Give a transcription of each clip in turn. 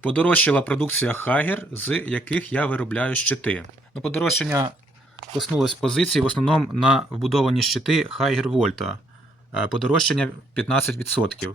Подорожчала продукція Хагер, з яких я виробляю щити. Ну, подорожчання коснулось позицій в основному на вбудовані щити Хайгер Вольта. Е, Подорожчання 15%.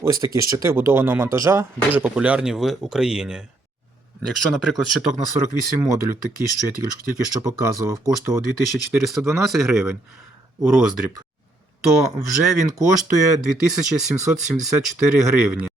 Ось такі щити вбудованого монтажа дуже популярні в Україні. Якщо, наприклад, щиток на 48 модулів, такий, що я тільки, тільки що показував, коштував 2412 гривень у роздріб, то вже він коштує 2774 гривні.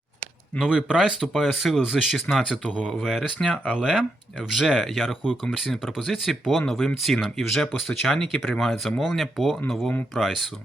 Новий прайс вступає в силу з 16 вересня, але вже я рахую комерційні пропозиції по новим цінам, і вже постачальники приймають замовлення по новому прайсу.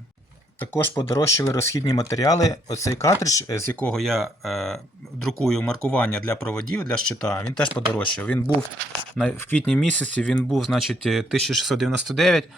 Також подорожчали розхідні матеріали. Оцей картридж, з якого я е, друкую маркування для проводів для щита, він теж подорожчав. Він був в квітні місяці, він був, значить, 1699,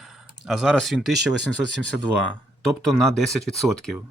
а зараз він 1872, тобто на 10%.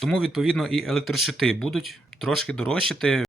Тому, відповідно, і електрощити будуть трошки дорожчати.